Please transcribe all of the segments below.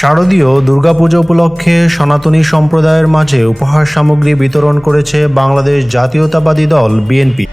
শারদীয় দুর্গাপূজা উপলক্ষে সনাতনী সম্প্রদায়ের মাঝে উপহার সামগ্রী বিতরণ করেছে বাংলাদেশ জাতীয়তাবাদী দল, বিএনপি।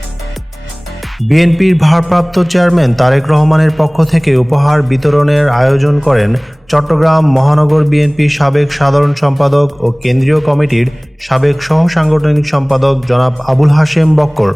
বিএনপির ভারপ্রাপ্ত চেয়ারম্যান তারেক রহমানের পক্ষ থেকে উপহার বিতরণের আয়োজন করেন চট্টগ্রাম মহানগর বিএনপির সাবেক সাধারণ সম্পাদক ও কেন্দ্রীয় কমিটির সাবেক সহ সাংগঠনিক সম্পাদক জনাব আবুল হাশেম বক্কর।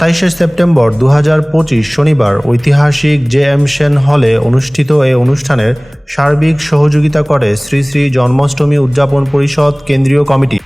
সাতাইশে সেপ্টেম্বর দু হাজার পঁচিশ শনিবার ঐতিহাসিক জে এম সেন হলে অনুষ্ঠিত এই অনুষ্ঠানের সার্বিক সহযোগিতা করে শ্রী শ্রী জন্মাষ্টমী উদযাপন পরিষদ কেন্দ্রীয় কমিটি।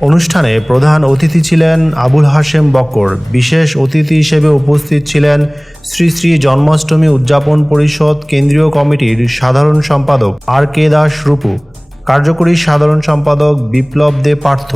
অনুষ্ঠানে প্রধান অতিথি ছিলেন আবুল হাশেম বক্কর। বিশেষ অতিথি হিসেবে উপস্থিত ছিলেন শ্রী শ্রী জন্মাষ্টমী উদযাপন পরিষদ কেন্দ্রীয় কমিটির সাধারণ সম্পাদক আর কে দাস রূপু। কার্যকরী সাধারণ সম্পাদক বিপ্লব দে পার্থ।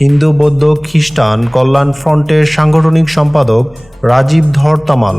হিন্দু, বৌদ্ধ, খ্রিস্টান কল্যাণ ফ্রন্টের সাংগঠনিক সম্পাদক রাজীব ধর তামাল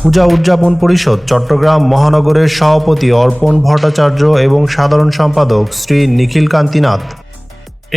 পূজা উদযাপন পরিষদ চট্টগ্রাম মহানগরের সভাপতি অর্পণ ভট্টাচার্য এবং সাধারণ সম্পাদক শ্রী নিখিল কান্তিনাথ।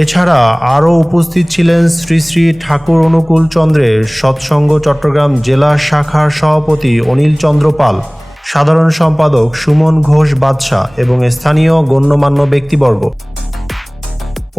এছাড়া আরও উপস্থিত ছিলেন শ্রী শ্রী ঠাকুর অনুকূল চন্দ্রের সৎসঙ্গ চট্টগ্রাম জেলা শাখার সভাপতি অনিল চন্দ্র পাল, সাধারণ সম্পাদক সুমন ঘোষ বাদশাহ এবং স্থানীয় গণ্যমান্য ব্যক্তিবর্গ।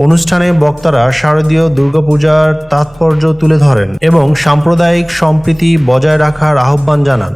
অনুষ্ঠানে বক্তারা শারদীয় দুর্গাপূজার তাৎপর্য তুলে ধরেন এবং সাম্প্রদায়িক সম্প্রীতি বজায় রাখার আহ্বান জানান।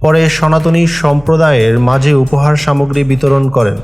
পরে সনাতনী সম্প্রদায়ের মাঝে উপহার সামগ্রী বিতরণ করেন।